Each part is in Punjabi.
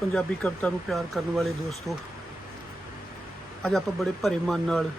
ਪੰਜਾਬੀ ਕਵਿਤਾ ਨੂੰ ਪਿਆਰ ਕਰਨ ਵਾਲੇ ਦੋਸਤੋ, ਅੱਜ ਆਪਾਂ ਬੜੇ ਭਰੇ ਮਨ ਨਾਲ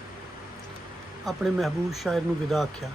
ਆਪਣੇ ਮਹਿਬੂਬ ਸ਼ਾਇਰ ਨੂੰ ਵਿਦਾ ਆਖਿਆ।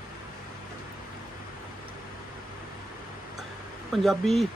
ਪੰਜਾਬੀ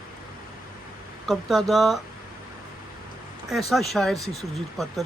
ਕਵਿਤਾ ਦਾ ਐਸਾ ਸ਼ਾਇਰ ਸੀ ਸੁਰਜੀਤ ਪਾਤਰ,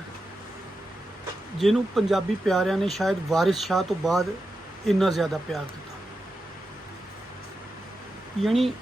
ਜਿਹਨੂੰ ਪੰਜਾਬੀ ਪਿਆਰਿਆਂ ਨੇ ਸ਼ਾਇਦ ਵਾਰਿਸ ਸ਼ਾਹ ਤੋਂ ਬਾਅਦ ਇੰਨਾ ਜ਼ਿਆਦਾ ਪਿਆਰ ਦਿੱਤਾ। ਯਾਨੀ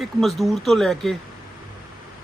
ਇੱਕ ਮਜ਼ਦੂਰ ਤੋਂ ਲੈ ਕੇ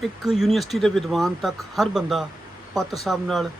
ਇੱਕ ਯੂਨੀਵਰਸਿਟੀ ਦੇ ਵਿਦਵਾਨ ਤੱਕ ਹਰ ਬੰਦਾ ਪਾਤਰ ਸਾਹਿਬ ਨਾਲ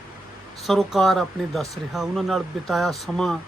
ਸਰੋਕਾਰ ਆਪਣੇ ਦੱਸ ਰਿਹਾ, ਉਹਨਾਂ ਨਾਲ ਬਿਤਾਇਆ ਸਮਾਂ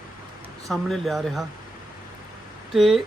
ਸਾਹਮਣੇ ਲਿਆ ਰਿਹਾ ਤੇ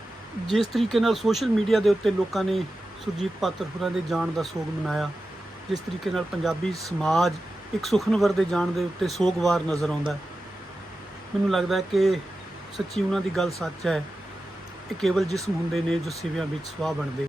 ਜਿਸ ਤਰੀਕੇ ਨਾਲ ਸੋਸ਼ਲ ਮੀਡੀਆ ਦੇ ਉੱਤੇ ਲੋਕਾਂ ਨੇ ਸੁਰਜੀਤ ਪਾਤਰ ਹੋਰਾਂ ਦੇ ਜਾਣ ਦਾ ਸੋਗ ਮਨਾਇਆ, ਜਿਸ ਤਰੀਕੇ ਨਾਲ ਪੰਜਾਬੀ ਸਮਾਜ ਇੱਕ ਸੁਖਨਵਰ ਦੇ ਜਾਣ ਦੇ ਉੱਤੇ ਸੋਗਵਾਰ ਨਜ਼ਰ ਆਉਂਦਾ ਹੈ। ਮੈਨੂੰ ਲੱਗਦਾ ਕਿ ਸੱਚੀ ਉਹਨਾਂ ਦੀ ਗੱਲ ਸੱਚ ਹੈ, ਇਹ ਕੇਵਲ ਜਿਸਮ ਹੁੰਦੇ ਨੇ ਜੋ ਸਿਵਿਆਂ ਵਿੱਚ ਸਵਾਹ ਬਣਦੇ